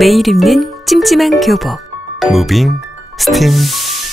매일 입는 찜찜한 교복. moving 스팀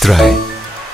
드라이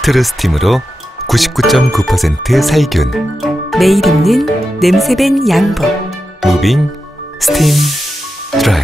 트루스팀으로 99.9% 살균 매일 입는 냄새 밴 양복. moving 스팀 드라이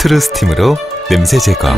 트루스팀으로 냄새 제거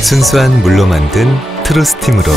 순수한 물로 만든 트루스팀으로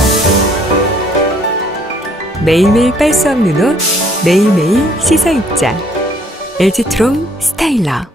매일매일 빨 수 없는 옷. 매일매일 씻어 입자. LG트롬 스타일러.